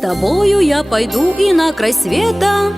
тобою я пойду и на край света,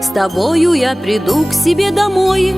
С тобою я приду к себе домой,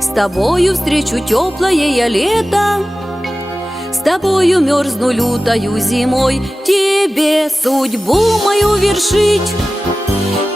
С тобою встречу теплое я лето, С тобою мерзну лютою зимой, Тебе судьбу мою вершить,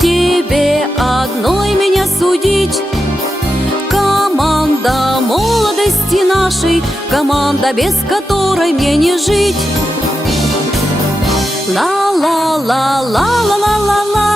Тебе одной меня судить. Команда молодости нашей, Команда, без которой мне не жить. Ла-ла-ла-ла-ла-ла-ла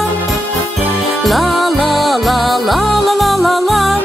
Ла-ла-ла-ла-ла-ла-ла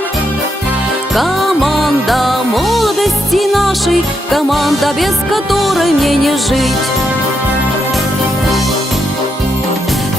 Команда молодости нашей Команда, без которой мне не жить.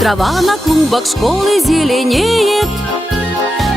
Трава на клумбах школы зеленеет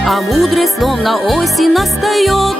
А мудрость словно осень настает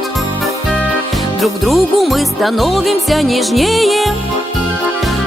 Друг другу мы становимся нежнее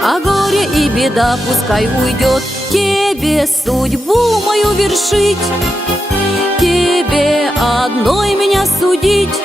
а горе и беда пускай уйдет. Тебе судьбу мою вершить. Тебе одной меня судить.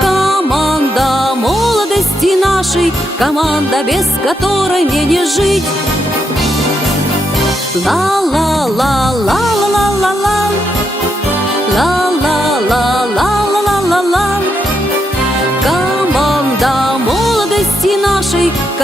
Команда молодости нашей Команда, без которой мне не жить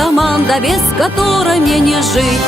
Команда, без которой мне не жить.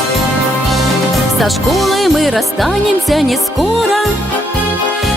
Со школой мы расстанемся не скоро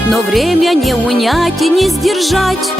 Но время не унять и не сдержать.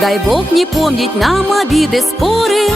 Дай Бог не помнить нам обиды, споры.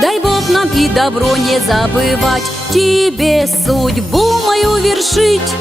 Дай Бог нам и добро не забывать. Тебе судьбу мою вершить.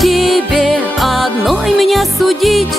Тебе одной меня судить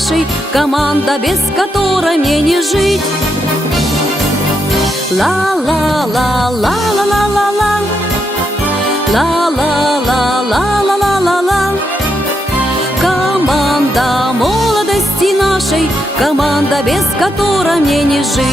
нашей Команда, без которой мне не жить. Ла-ла-ла-ла-ла-ла-ла. Ла-ла-ла-ла-ла-ла-ла Команда молодости нашей Команда, без которой мне не жить.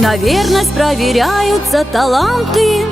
На верность проверяются таланты.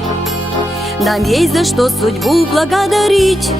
Нам есть за что судьбу благодарить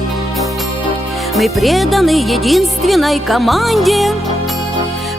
Мы преданы единственной команде.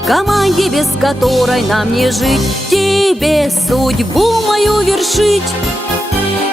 Команде, без которой нам не жить. Тебе судьбу мою вершить.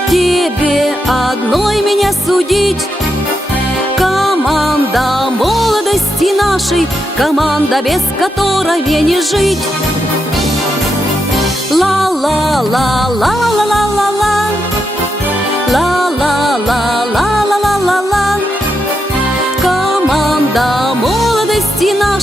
Тебе одной меня судить. Команда молодости нашей. Команда, без которой мне не жить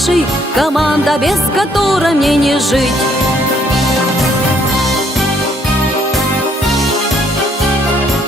нашей Команда, без которой мне не жить.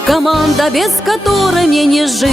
Команда, без которой мне не жить